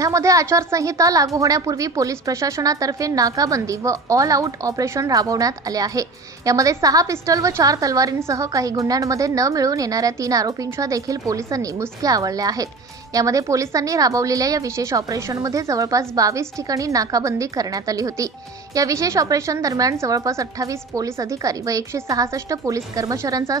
जिल्ह्यामध्ये आचारसंहिता लागू होण्यापूर्वी पोलीस प्रशासनातर्फे नाकाबंदी व ऑल आऊट ऑपरेशन राबवण्यात आले आहे. यामध्ये सहा पिस्टल व चार तलवारींसह काही गुन्ह्यांमध्ये न मिळून येणाऱ्या तीन आरोपींच्या देखील पोलिसांनी मुसके आवडल्या आहेत. यामध्ये पोलिसांनी राबवलेल्या या विशेष ऑपरेशनमध्ये जवळपास बावीस ठिकाणी नाकाबंदी करण्यात आली होती. या विशेष ऑपरेशन दरम्यान जवळपास अठ्ठावीस पोलीस अधिकारी व एकशे सहासष्ट पोलीस कर्मचाऱ्यांचा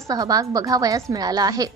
सहभाग बघावयास मिळाला आहे.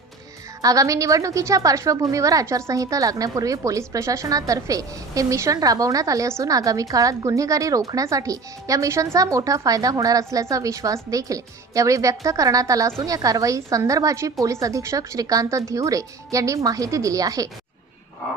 आगामी निवडणुकीच्या पार्श्वभूमीवर आचारसंहिता लागण्यापूर्वी पोलीस प्रशासनातर्फे हे मिशन राबवण्यात आले असून आगामी काळात गुन्हेगारी रोखण्यासाठी या मिशनचा मोठा फायदा होणार असल्याचा विश्वास देखील यावेळी व्यक्त करण्यात आला असून या कारवाई संदर्भाची पोलीस अधीक्षक श्रीकांत धिवरे यांनी माहिती दिली आहे.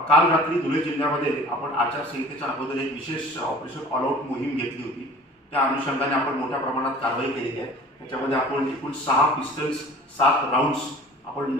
काल रात्री धुळे जिल्ह्यामध्ये आपण आचारसंहितेच्या अगोदर एक विशेष ऑपरेशन ऑल आउट मोहीम घेतली होती. त्या अनुषंगाने आपण मोठ्या प्रमाणात कारवाई केलेली आहे. त्याच्यामध्ये आपण एकूण सहा पिस्टल्स सात राऊंड्स आपण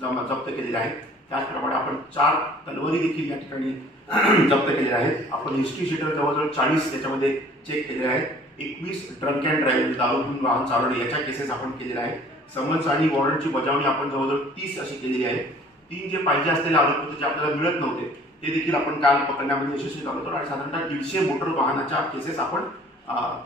जमा जप्त केलेले आहेत. त्याचप्रमाणे आपण चार तलवारी देखील या ठिकाणी जप्त केलेल्या आहेत. आपण हिस्ट्री शीटर जवळजवळ चाळीस त्याच्यामध्ये चेक केलेले आहेत. एकवीस ड्रंक अँड ड्राईव्ह दारू घेऊन वाहन चालवणे याच्या केसेस आपण केलेल्या आहेत. समन्स आणि वॉरंटची बजावणी आपण जवळजवळ तीस अशी केलेली आहे. तीन जे पाहिजे असलेले आरोपपत्र जे आपल्याला मिळत नव्हते ते देखील आपण काल पकडण्यामध्ये यशस्वी झालो होतो. आणि साधारणतः दीडशे मोटर वाहनाच्या केसेस आपण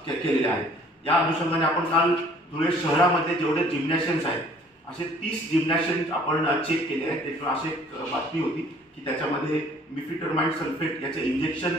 के- केलेल्या आहेत. या अनुषंगाने आपण काल धुळे शहरामध्ये जेवढे जिम्नॅशियन्स आहेत असे तीस जिम्नॅशियन आपण चेक केले आहेत. त्याच्यावर अशी एक बातमी होती की त्याच्यामध्ये मिफिटरमाइंड सल्फेट याचं इंजेक्शन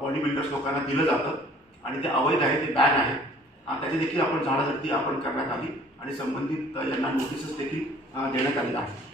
बॉडी बिल्डर्स लोकांना दिलं जातं. आणि ते अवैध आहे ते बॅन आहे. त्याचे त्याची देखील आपण झाडाझडती आपण करण्यात आली. आणि संबंधित यांना नोटिसेस देखील देण्यात आलेल्या आहेत.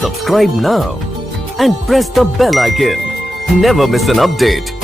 Subscribe now and press the bell icon. Never miss an update.